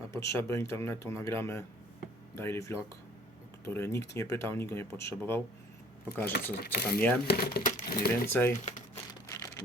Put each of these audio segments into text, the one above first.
Na potrzeby internetu nagramy daily vlog, który nikt nie pytał, nikt go nie potrzebował. Pokażę co, co tam jem, mniej więcej.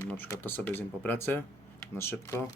Na przykład to sobie zjem po pracy, na szybko.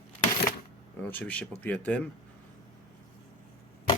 Oczywiście popiję tym.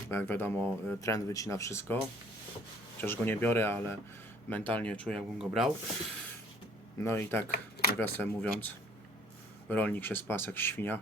Bo jak wiadomo, y, trend wycina wszystko. Chociaż go nie biorę, ale mentalnie czuję, jakbym go brał. No i tak, nawiasem mówiąc, rolnik się spasł jak świnia.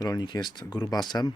Rolnik jest grubasem.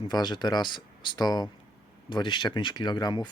Waży teraz 125 kg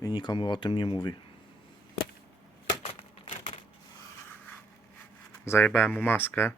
i nikomu o tym nie mówi. Zajebałem mu maskę,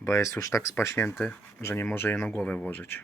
bo jest już tak spaśnięty, że nie może je na głowę włożyć.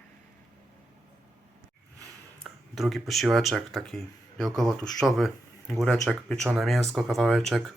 Drugi posiłeczek, taki białkowo-tłuszczowy, góreczek, pieczone mięsko, kawałeczek.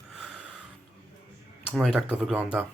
No i tak to wygląda.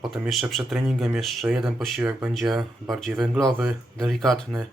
Potem jeszcze przed treningiem jeszcze jeden posiłek będzie bardziej węglowy, delikatny.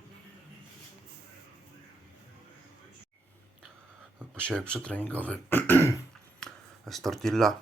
Posiłek przedtreningowy z tortilla,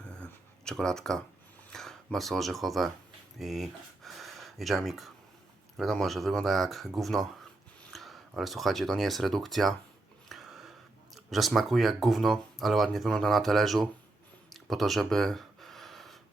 e, czekoladka, masło orzechowe i, i dżemik. Wiadomo, że wygląda jak gówno, ale słuchajcie, to nie jest redukcja. Że smakuje jak gówno, ale ładnie wygląda na talerzu, po to, żeby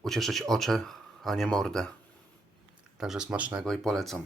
ucieszyć oczy, a nie mordę. Także smacznego i polecam.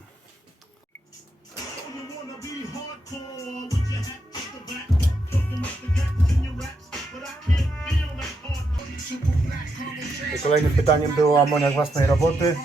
Kolejnym pytaniem było amoniak własnej roboty.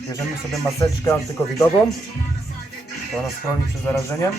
Bierzemy sobie maseczkę antykowidową. To nas chroni przed zarażeniem.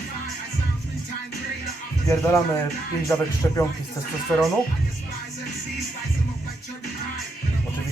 Pierdolamy 5 dawek szczepionki z testosteronu.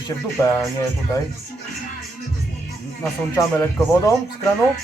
Oczywiście w dupę, a nie tutaj. Nasączamy lekko wodą z kranu.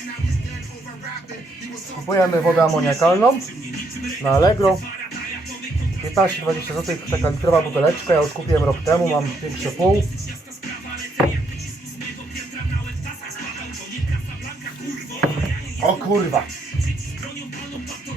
Kupujemy wodę amoniakalną na Allegro. 15-20 zł, taka litrowa buteleczka, ja już kupiłem rok temu, mam 5,5. O kurwa!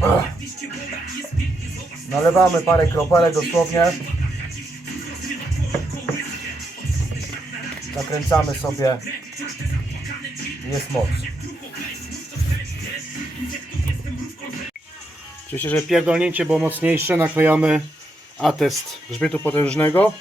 Ach. Nalewamy parę kropelek dosłownie. Nakręcamy sobie. Jest moc. Oczywiście, że pierdolnięcie było mocniejsze, naklejamy atest grzbietu potężnego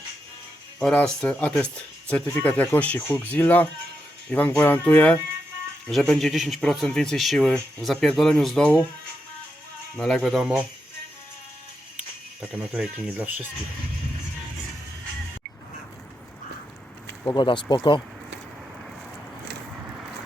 oraz atest certyfikat jakości Hulkzilla i Wam gwarantuję, że będzie 10% więcej siły w zapierdoleniu z dołu. No ale wiadomo, takie naklejki nie dla wszystkich. Pogoda spoko.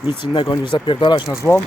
Nic innego niż zapierdalać na złom.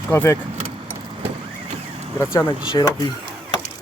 Aczkolwiek Gracjanek dzisiaj robi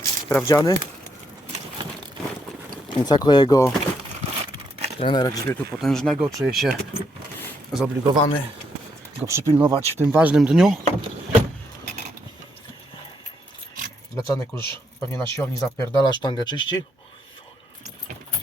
sprawdziany. Więc jako jego trener grzbietu potężnego czuję się zobligowany go przypilnować w tym ważnym dniu. Gracanek już pewnie na siłowni zapierdala, sztangę czyści.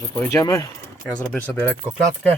Że pojedziemy. Ja zrobię sobie lekko klatkę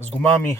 z gumami.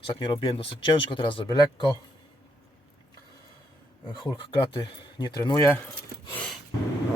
Ostatnio robiłem dosyć ciężko, teraz zrobię lekko. Hulk klaty nie trenuje.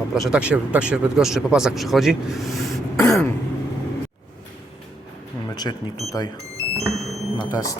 O, proszę, tak się, tak się w Bydgoszczy po pasach przychodzi. Mamy czytnik tutaj na test.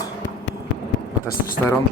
Na testosteron.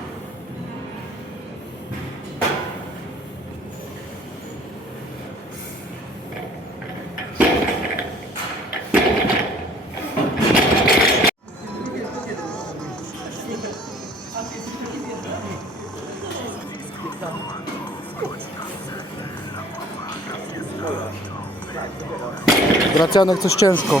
Gracjanek coś ciężko.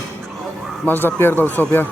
Masz zapierdol sobie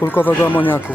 kulkowego amoniaku.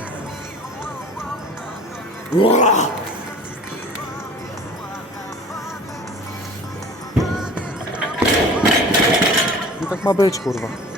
I tak ma być, kurwa.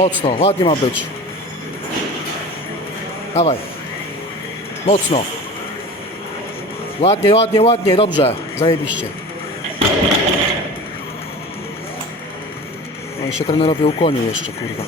Mocno, ładnie ma być. Dawaj. Mocno. Ładnie, ładnie, ładnie, dobrze. Zajebiście. On się trenerowie ukłonił jeszcze, kurwa.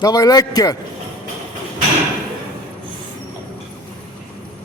Dawaj lekkie.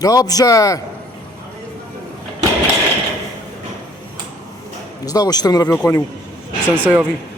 Dobrze. Znowu się trenerowie ukłonił sensejowi.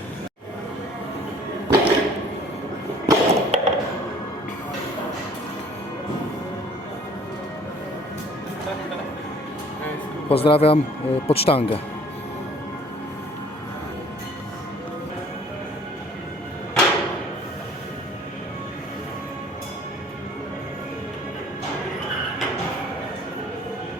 Pozdrawiam pod sztangę.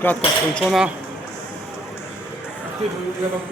Klatka skończona.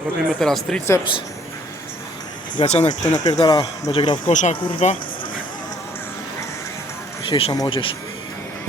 Robimy teraz triceps. Gracjanek tutaj napierdala, będzie grał w kosza, kurwa. Dzisiejsza młodzież.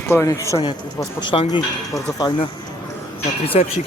Kolejne ćwiczenie dwa spod sztangi, bardzo fajne. Na tricepsik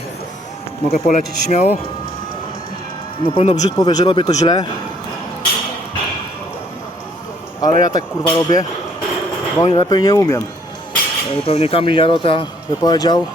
mogę polecić śmiało. No pewno brzyd powie, że robię to źle. Ale ja tak kurwa robię, bo lepiej nie umiem. E, Pewnie Kamil Jarota by powiedział,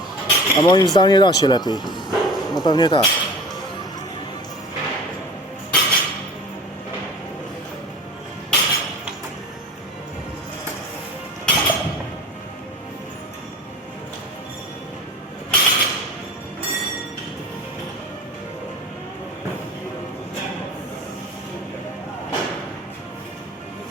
a moim zdaniem da się lepiej. No pewnie tak.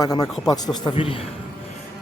Pamiętam jak chłopacy dostawili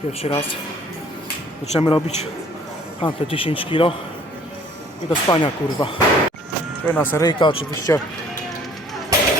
pierwszy raz. Zaczynamy robić hantę 10 kg i do spania kurwa. Jedna seryjka oczywiście.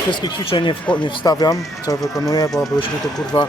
Wszystkich ćwiczeń nie, wko- nie wstawiam, co wykonuję, bo byśmy to kurwa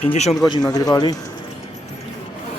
50 godzin nagrywali.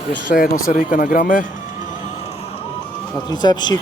Jeszcze jedną seryjkę nagramy. Na tricepsik.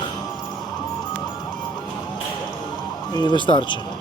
I wystarczy.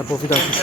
Jak było widać już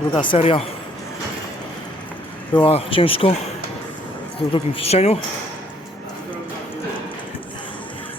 druga seria była ciężko w drugim ćwiczeniu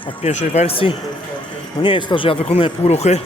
a w pierwszej wersji no nie jest to, że ja wykonuję półruchy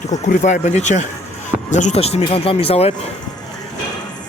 tylko kurwa jak będziecie zarzucać tymi handlami za łeb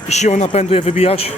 i siłą napędu je wybijać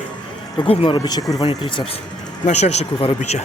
to gówno robicie kurwa nie triceps. Najszerszy kurwa robicie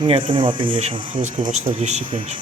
Nie, tu nie ma 50, to jest kurwa 45.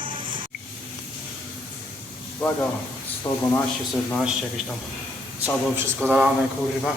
Waga 112, 111, jakieś tam sadło, wszystko zalane, kurwa.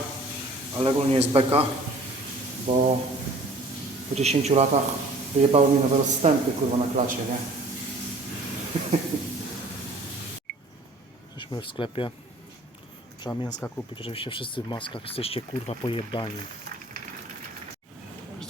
Ale ogólnie jest beka, bo po 10 latach wyjebało mi nowe rozstępy, kurwa, na klacie, nie? Jesteśmy w sklepie. Trzeba mięska kupić, oczywiście wszyscy w maskach, jesteście kurwa pojebani.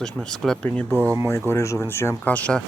Jesteśmy w sklepie, nie było mojego ryżu, więc wziąłem kaszę.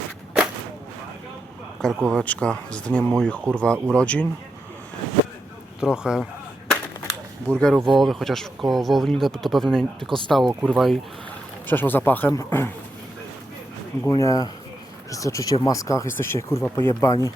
Karkóweczka z dniem moich kurwa urodzin. Trochę burgerów wołowych, chociaż koło wołowni to, pewnie tylko stało kurwa i przeszło zapachem. Ogólnie wszyscy oczywiście w maskach, jesteście kurwa pojebani.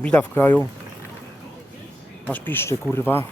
Bida w kraju. Aż piszczy kurwa.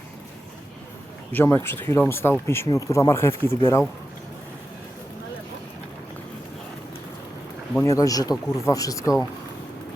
Ziomek przed chwilą stał 5 minut kurwa marchewki wybierał. Bo nie dość, że to kurwa wszystko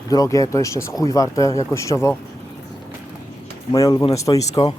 drogie, to jeszcze jest chuj warte jakościowo. Moje ulubione stoisko.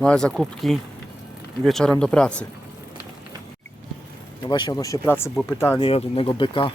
Małe zakupki wieczorem do pracy. No właśnie odnośnie pracy było pytanie od innego byka,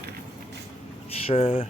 czy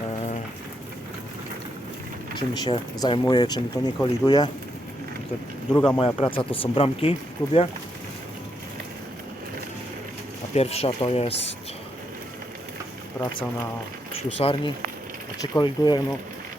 e, czym się zajmuję, czym to nie koliduje. Druga moja praca to są bramki w klubie. A pierwsza to jest praca na ślusarni. A czy? No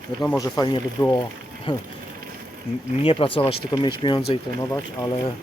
wiadomo, że fajnie by było nie pracować, tylko mieć pieniądze i trenować, ale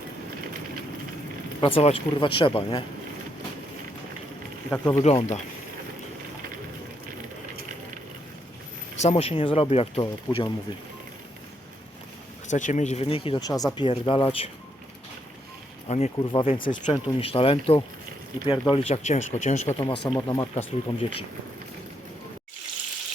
pracować kurwa trzeba, nie? I tak to wygląda. Samo się nie zrobi, jak to Pudzian mówi. Chcecie mieć wyniki, to trzeba zapierdalać, a nie kurwa więcej sprzętu niż talentu i pierdolić jak ciężko. Ciężko to ma samotna matka z trójką dzieci.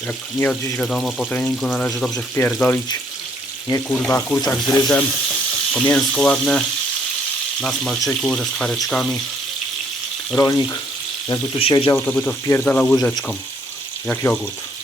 Jak nie od dziś wiadomo, po treningu należy dobrze wpierdolić. Nie kurwa kurczak z ryżem, tylko mięsko ładne na smalczyku ze skwareczkami. Rolnik jakby tu siedział, to by to wpierdalał łyżeczką, jak jogurt.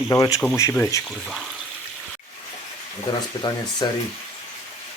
Białeczko musi być, kurwa. A teraz pytanie z serii.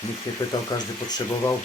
Nikt nie pytał, każdy potrzebował.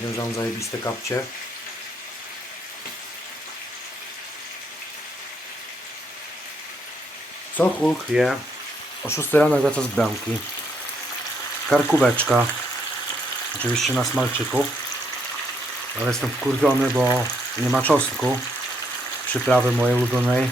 Wiążą zajebiste kapcie. Co Hulk je? O 6 rano wraca z bramki. Karkóweczka. Oczywiście na smalczyku. Ale jestem wkurwiony, bo nie ma czosnku. Przyprawy mojej ulubionej.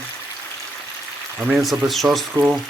A mięso bez czosnku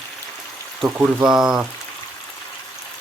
to kurwa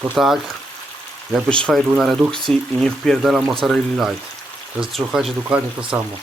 to tak jakby szwaj był na redukcji i nie wpierdala mozzarelli light. To jest słuchajcie dokładnie to samo.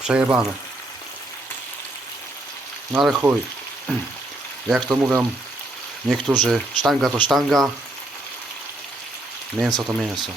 Przejebane. No ale chuj. Jak to mówią niektórzy, sztanga to sztanga, mięso to mięso.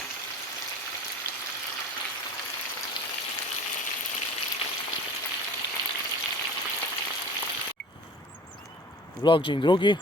Vlog dzień drugi.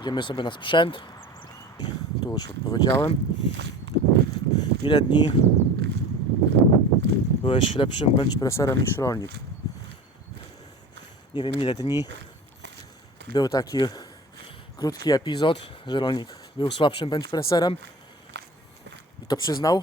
Idziemy sobie na sprzęt. Tu już odpowiedziałem. Ile dni byłeś lepszym benchpresserem niż rolnik? Nie wiem ile dni. Był taki krótki epizod, że rolnik był słabszym benchpresserem. I to przyznał.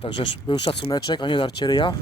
Także był szacuneczek, a nie darcie ryja.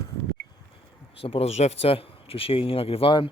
Jestem po rozgrzewce. Oczywiście jej nie nagrywałem.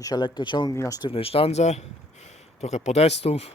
Dzisiaj lekkie ciągi na sztywnej sztandze, trochę podestów,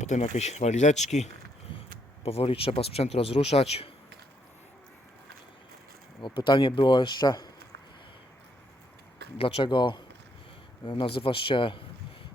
potem jakieś walizeczki. Powoli trzeba sprzęt rozruszać. Bo pytanie było jeszcze, dlaczego e, nazywasz się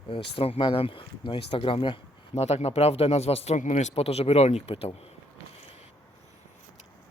e, Strongmanem na Instagramie. No a tak naprawdę nazwa Strongman jest po to, żeby rolnik pytał.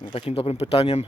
No, Takim dobrym pytaniem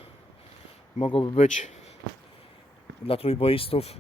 mogłoby być dla trójboistów,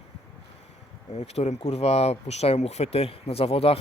którym kurwa puszczają uchwyty na zawodach.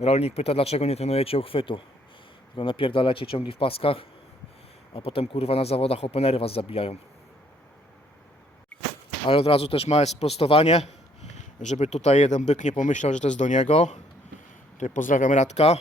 Rolnik pyta, dlaczego nie trenujecie uchwytu. Tylko napierdalacie ciągi w paskach, a potem kurwa na zawodach openery was zabijają. Ale od razu też małe sprostowanie, żeby tutaj jeden byk nie pomyślał, że to jest do niego. Tutaj pozdrawiam Radka.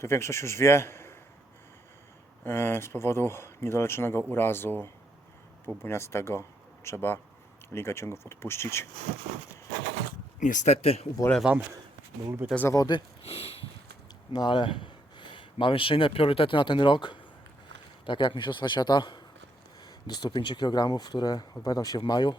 To większość już wie e, z powodu niedoleczonego urazu półbuniastego trzeba Liga Ciągów odpuścić. Niestety ubolewam, bo lubię te zawody. No ale mam jeszcze inne priorytety na ten rok. Tak jak Mistrzostwa Świata do 105 kg, które odbędą się w maju.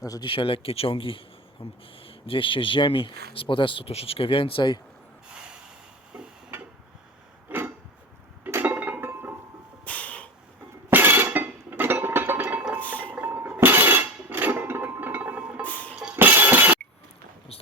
Także dzisiaj lekkie ciągi, tam 200 z ziemi, z podestu troszeczkę więcej.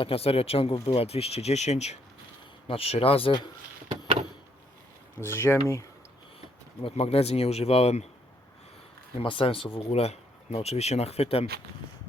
Ostatnia seria ciągów była 210 na 3 razy z ziemi. Nawet magnezji nie używałem. Nie ma sensu w ogóle. No oczywiście nachwytem.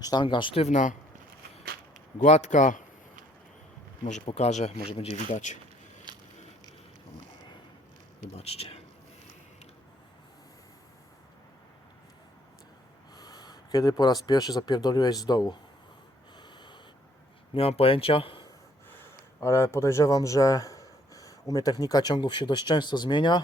Sztanga sztywna, gładka. Może pokażę, może będzie widać. Zobaczcie. Kiedy po raz pierwszy zapierdoliłeś z dołu? Nie mam pojęcia, ale podejrzewam, że u mnie technika ciągów się dość często zmienia,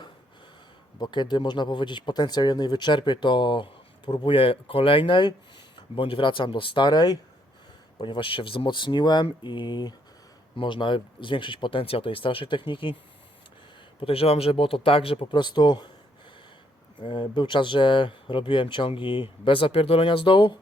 bo kiedy można powiedzieć potencjał jednej wyczerpie, to próbuję kolejnej, bądź wracam do starej, ponieważ się wzmocniłem i można zwiększyć potencjał tej starszej techniki. Podejrzewam, że było to tak, że po prostu e, był czas, że robiłem ciągi bez zapierdolenia z dołu.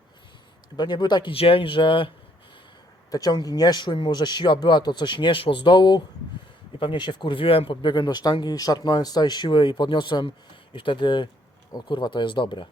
Pewnie był taki dzień, że te ciągi nie szły, mimo że siła była, to coś nie szło z dołu i pewnie się wkurwiłem, podbiegłem do sztangi, szarpnąłem z całej siły i podniosłem i wtedy, o kurwa, to jest dobre.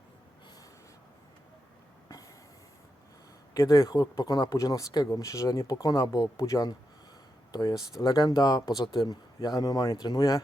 Kiedy Hulk pokona Pudzianowskiego? Myślę, że nie pokona, bo Pudzian to jest legenda, poza tym ja MMA nie trenuję.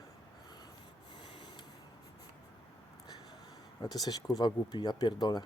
Ale ty jesteś kurwa głupi, ja pierdolę.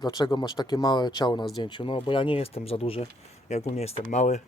Dlaczego masz takie małe ciało na zdjęciu? No bo ja nie jestem za duży, ja ogólnie jestem mały.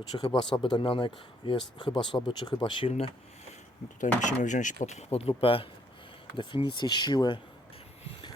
Y, Czy chyba słaby Damianek jest chyba słaby, czy chyba silny? Tutaj musimy wziąć pod, pod lupę definicję siły.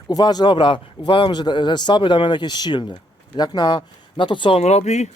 Uważam, dobra, uważam, że, że słaby Damianek jest silny. Jak na, na to, co on robi,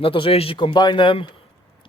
na to, że jeździ kombajnem,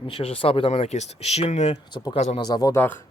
myślę, że słaby Damianek jest silny, co pokazał na zawodach.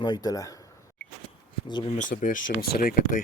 No i tyle. Zrobimy sobie jeszcze jedną seryjkę. To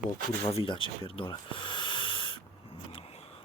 było kurwa widać, ja pierdolę.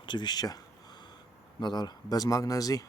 Oczywiście nadal bez magnezji.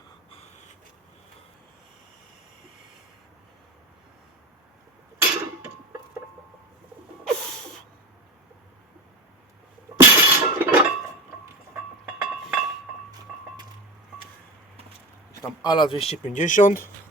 Tam ala 250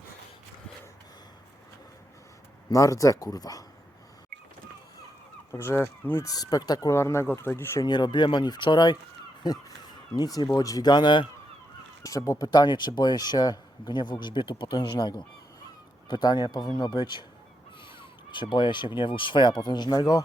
na rdze kurwa. Także nic spektakularnego tutaj dzisiaj nie robiłem ani wczoraj. nic nie było dźwigane. Jeszcze było pytanie, czy boję się gniewu grzbietu potężnego. Pytanie powinno być, czy boję się gniewu szweja potężnego.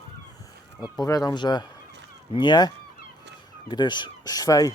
Odpowiadam, że nie, gdyż szwej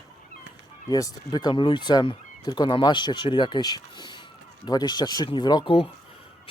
jest bytem lujcem tylko na maście, czyli jakieś 23 dni w roku.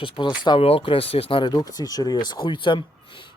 Przez pozostały okres jest na redukcji, czyli jest chujcem,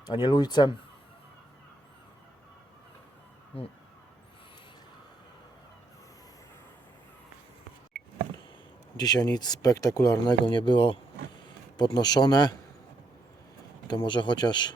a nie lujcem. Hmm. Dzisiaj nic spektakularnego nie było podnoszone. To może chociaż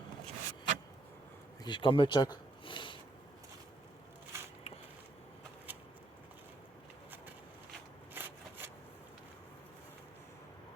jakiś kamyczek.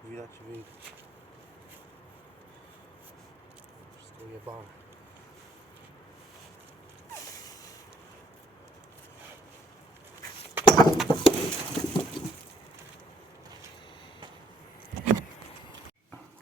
Widać, widać. Wszystko jebane.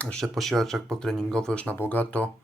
Jeszcze posiłeczek potreningowy już na bogato.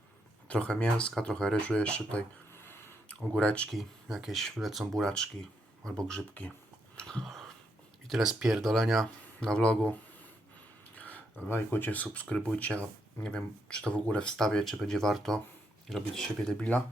Trochę mięska, trochę ryżu jeszcze tutaj ogóreczki, jakieś lecą buraczki albo grzybki. I tyle spierdolenia na vlogu. Lajkujcie, subskrybujcie. Nie wiem, czy to w ogóle wstawię, czy będzie warto robić siebie debila.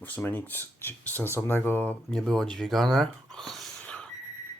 Bo w sumie nic sensownego nie było dźwigane.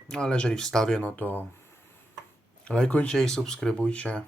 No ale jeżeli wstawię, no to lajkujcie i subskrybujcie.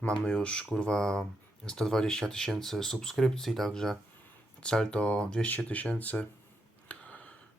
Mamy już kurwa 120 tysięcy subskrypcji, także cel to 200 tysięcy.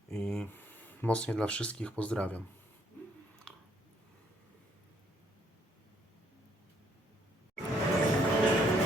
I mocnie dla wszystkich pozdrawiam.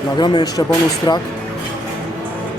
Nagramy jeszcze bonus track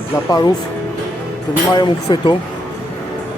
dla parów, które nie mają uchwytu.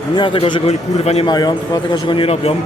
Nie dlatego, że go kurwa nie mają, tylko dlatego, że go nie robią.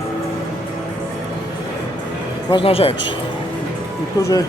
Ważna rzecz. Niektórzy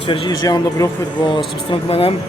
twierdzili, że ja mam dobry uchwyt, bo jestem strongmanem.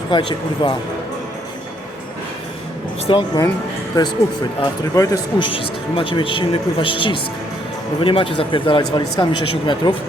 Słuchajcie, kurwa. Strongman to jest uchwyt, a w trójboju to jest uścisk. Wy macie mieć silny kurwa ścisk. Bo wy nie macie zapierdalać z walizkami 60 metrów,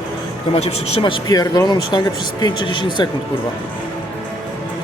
to macie przytrzymać pierdoloną sztangę przez 5 czy 10 sekund, kurwa.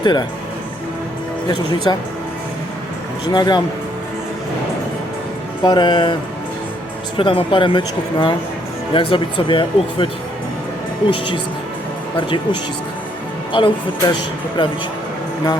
Tyle. Jest różnica? Że nagram parę, sprzedam parę myczków na jak zrobić sobie uchwyt, uścisk, bardziej uścisk, ale uchwyt też poprawić na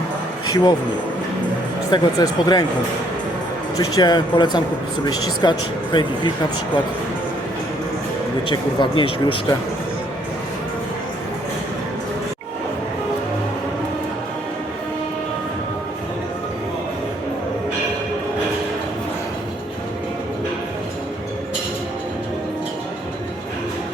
siłowni z tego co jest pod ręką. Oczywiście polecam kupić sobie ściskacz, Heavy na przykład. Wiecie, kurwa, gnieść gruszkę.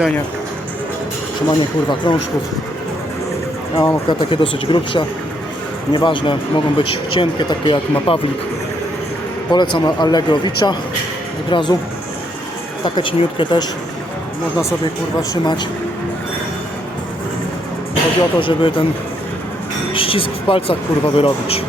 Ćwiczenie. Trzymanie kurwa krążków. Ja mam akurat takie dosyć grubsze. Nieważne, mogą być cienkie, takie jak ma Pawlik. Polecam Allegrowicza od razu. Takie cieniutkie też można sobie kurwa trzymać. Chodzi o to, żeby ten ścisk w palcach kurwa wyrobić.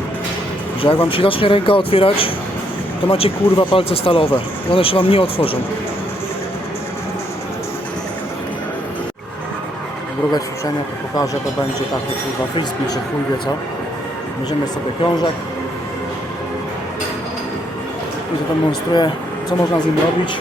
Że jak wam się zacznie ręka otwierać, to macie kurwa palce stalowe. One się wam nie otworzą. Drugie ćwiczenie to pokażę, to będzie taki kurwa frisbee, że chuj co. Bierzemy sobie krążek i zademonstruję co można z nim robić,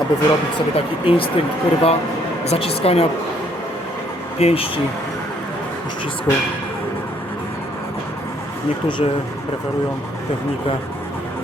aby wyrobić sobie taki instynkt kurwa zaciskania pięści uścisku. Niektórzy preferują technikę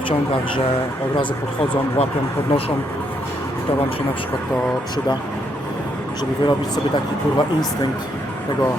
w ciągach, że od razu podchodzą, łapią, podnoszą. To Wam się na przykład to przyda żeby wyrobić sobie taki kurwa instynkt tego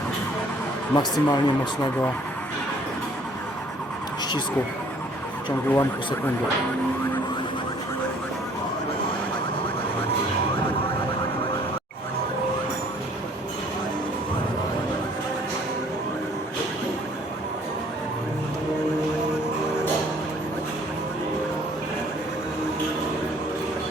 maksymalnie mocnego ścisku w ciągu ułamku sekundy.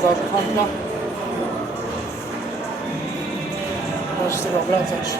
Podaży handla. Możesz sobie obracać.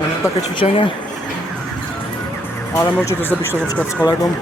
Mamy takie ćwiczenie, ale możecie też zrobić to na przykład z kolegą.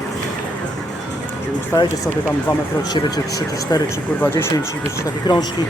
Czyli stajecie sobie tam 2 metry od siebie, czy 3, czy 4, czy kurwa 10, i bierzecie takie krążki,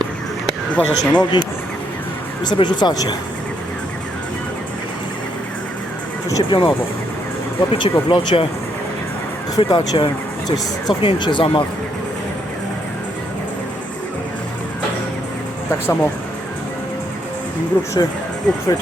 uważasz na nogi i sobie rzucacie. Oczywiście pionowo. Łapiecie go w locie, chwytacie, to jest cofnięcie, zamach. Tak samo im grubszy uchwyt,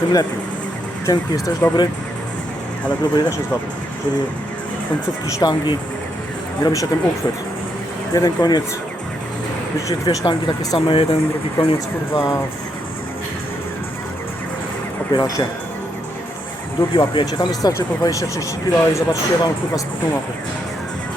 tym lepiej. Cienki jest też dobry, ale gruby też jest dobry. Czyli końcówki sztangi i robi się ten uchwyt. Jeden koniec, bierzecie dwie sztangi takie same, jeden, drugi koniec, kurwa, opieracie. Drugi łapiecie, tam wystarczy po 20-30 kg i zobaczycie wam kurwa sputną łapę.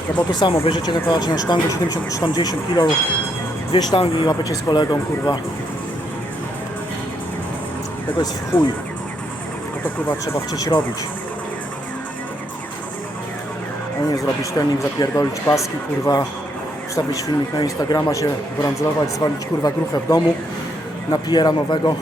No bo to samo, bierzecie nakładacie na sztangę 70 czy tam 10 kg, dwie sztangi i łapiecie z kolegą, kurwa. Tego jest w chuj. No to kurwa trzeba chcieć robić. A nie zrobić trening, zapierdolić paski, kurwa, wstawić filmik na Instagrama, się brandzlować, zwalić kurwa gruchę w domu, napijera nowego,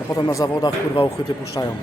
a potem na zawodach kurwa uchwyty puszczają.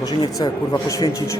Bo się nie chce kurwa poświęcić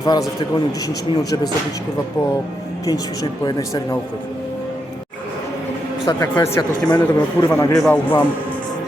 dwa razy w tygodniu 10 minut, żeby zrobić kurwa po 5 ćwiczeń po jednej serii na uchwyt. Ostatnia kwestia, to już nie będę tego kurwa nagrywał wam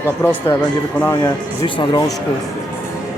za proste będzie wykonanie, zwiś na drążku,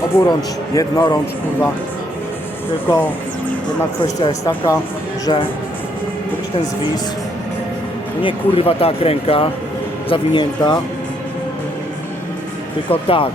oburącz, jednorącz kurwa, tylko jedna kwestia jest taka, że robić ten zwis, nie kurwa tak ręka zawinięta, tylko tak,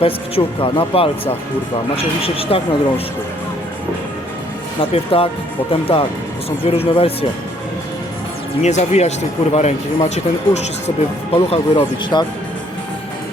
bez kciuka, na palcach kurwa, macie wisieć tak na drążku. Najpierw tak, potem tak, to są dwie różne wersje. Nie zawijać tej kurwa ręki, wy macie ten uścisk sobie w paluchach wyrobić, tak?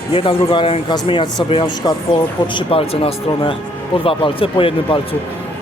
Jedna, druga ręka, zmieniać sobie na przykład po, po trzy palce na stronę, po dwa palce, po jednym palcu.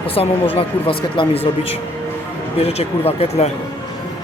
To samo można kurwa z ketlami zrobić. Bierzecie kurwa ketle,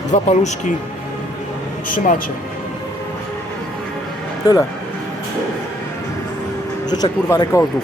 dwa paluszki, trzymacie. Tyle. Życzę kurwa rekordów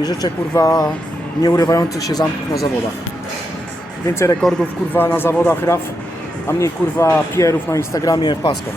i życzę kurwa nieurywających się zamków na zawodach. Więcej rekordów kurwa na zawodach RAF, a mniej kurwa pierów na Instagramie w paskach.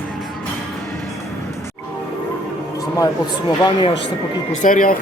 To małe podsumowanie, już jestem po kilku seriach.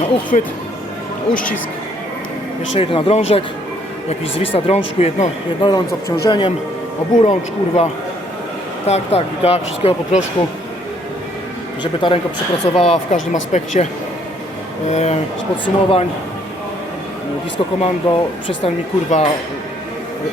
Na uchwyt, uścisk, jeszcze jeden na drążek, jakiś zwis na drążku, jedno, jednorącz z obciążeniem, oburącz kurwa. Tak, tak i tak, wszystkiego po troszku, żeby ta ręka przepracowała w każdym aspekcie. E, z podsumowań, Disco Commando, przestań mi kurwa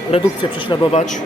redukcję prześladować.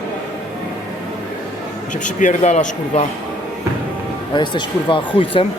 Się przypierdalasz kurwa, a jesteś kurwa chujcem.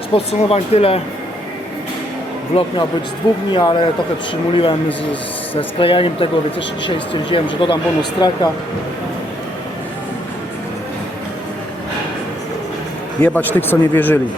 Z podsumowań tyle. Vlog miał być z dwóch dni, ale trochę przymuliłem z, ze sklejaniem tego, więc jeszcze dzisiaj stwierdziłem, że dodam bonus traka. Jebać tych, co nie wierzyli.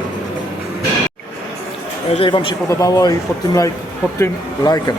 Jeżeli Wam się podobało i pod tym, lajk, pod tym lajkiem,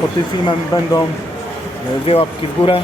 pod tym filmem będą e, dwie łapki w górę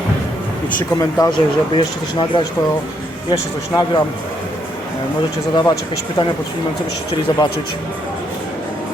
i trzy komentarze, żeby jeszcze coś nagrać, to jeszcze coś nagram. E, Możecie zadawać jakieś pytania pod filmem, co byście chcieli zobaczyć.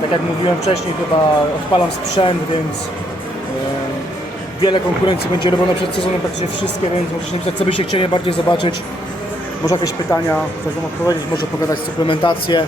Tak jak mówiłem wcześniej, chyba odpalam sprzęt, więc e, wiele konkurencji będzie robione przed sezonem, praktycznie wszystkie, więc możecie napisać, co byście chcieli bardziej zobaczyć. Może jakieś pytania, Wam odpowiedzieć, może pogadać suplementację.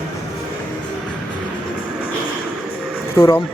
Którą?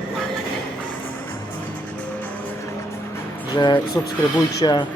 Że subskrybujcie,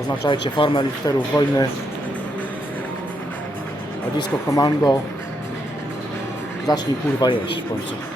oznaczajcie farmę lifterów wojny, a Disco Commando zacznij kurwa jeść w końcu.